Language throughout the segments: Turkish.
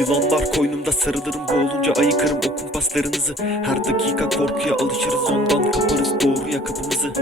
Yılanlar koynumda sarılırım boğulunca ayıkarım o kumpaslarınızı. Her dakika korkuya alışırız ondan kaparız doğruya kapımızı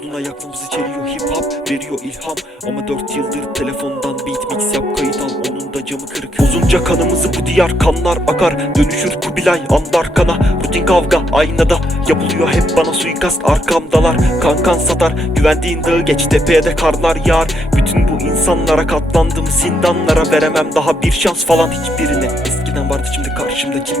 Dolunay aklımızı çeliyor hip hop veriyor ilham. Ama dört yıldır telefondan beat mix yap kayıt al. Onun da camı kırık. Uzunca kanımızı bu diyar kanlar akar. Dönüşür Kubilay andar kana. Rutin kavga aynada Yapılıyor hep bana suikast arkamdalar. Kankan satar güvendiğin dağı geç tepeye de karlar yağar. Bütün bu insanlara katlandım zindanlara Veremem. Daha bir şans falan hiçbirine. Eskiden vardı şimdi karşımda kim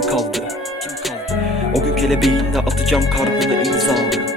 kaldı? Kim kaldı? O gün kelebeğinle atacağım karnına imzalı İmzalı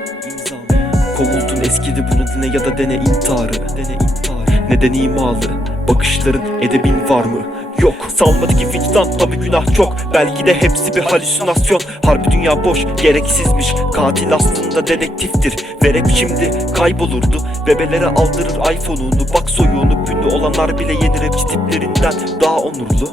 Kovuldun eskidi bunu dene ya da dene intiharı. Dene intiharı. Neden imalı? Bakışların edebin var mı? Yok. Salmadı ki vicdan tabi günah çok. Belki de hepsi bir halüsinasyon. Harbi dünya boş gereksizmiş. Katil aslında dedektiftir. Ve rap şimdi kaybolurdu. Bebelere aldırır iPhone'unu Bak soyuğunu. Ünlü olanlar bile yeni rapçi tiplerinden Daha onurlu.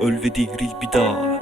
Öl ve bir daha.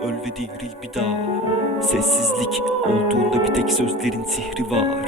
Öl ve bir daha Sessizlik olduğunda bir tek sözlerin sihri var.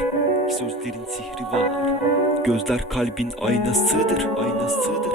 Sözlerin sihri var. Gözler kalbin aynasıdır Aynasıdır.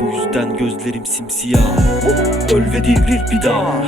Bu yüzden gözlerim simsiyah. Öl ve divril bir daha.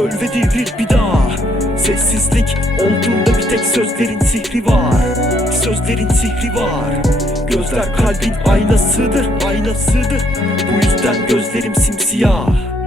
Öl ve divril bir daha. Sessizlik olduğunda bir tek sözlerin sihri var. Sözlerin sihri var. Gözler kalbin aynasıdır Aynasıdır. Bu yüzden gözlerim simsiyah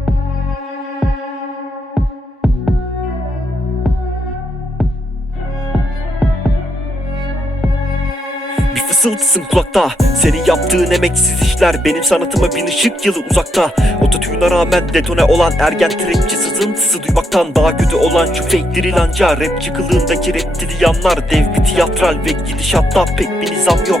Bir fısıltısın kulakta Senin yaptığın emeksiz işler Benim sanatıma bin ışık yılı uzakta. Ototüne rağmen detone olan ergen trapçi sızıntısı duymaktan Daha kötü olan şu fake drill anca Rapçi kılığındaki reptilyanlar Dev bir tiyatral ve gidişatta pek bir nizam yok.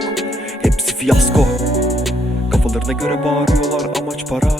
Hepsi fiyasko. Kafalarına göre bağırıyorlar amaç para.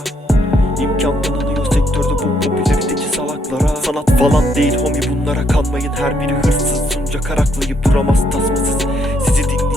İmkan tanınıyor sektörde bu popülariteci salaklara. Sanat falan değil homi bunlara kanmayın. Her biri hırsız sunca karaklayıp duramaz tasmasız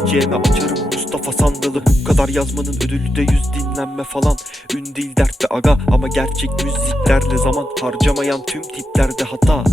Dinleyeceğime açarım? Mustafa Sandal'ı Bu kadar yazmanın ödülü de yüz dinlenme falan. Ün değil dert be aga ama gerçek müziklerle zaman? Harcamayan tüm tiplerde hata.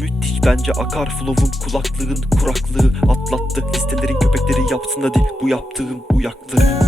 Müthiş bence akar flow'um kulaklığın kuraklığı. Atlattı Listelerin köpekleri yapsın hadi bu yaptığım uyaklığı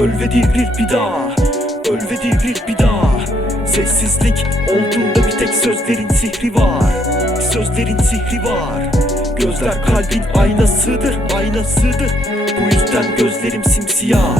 Öl ve divril bir daha. Öl ve divril bir daha. Sessizlik olduğunda bir tek sözlerin sihri var. Sözlerin sihri var Gözler kalbin aynasıdır Aynasıdır. Bu yüzden gözlerim simsiyah.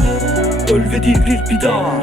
Öl ve divril bir daha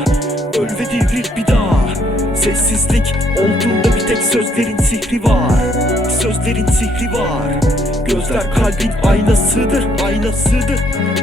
Öl ve divril bir daha. Sessizlik olduğunda bir tek sözlerin sihri var. Sözlerin sihri var. Gözler kalbin aynasıdır Aynasıdır.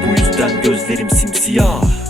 Bu yüzden gözlerim simsiyah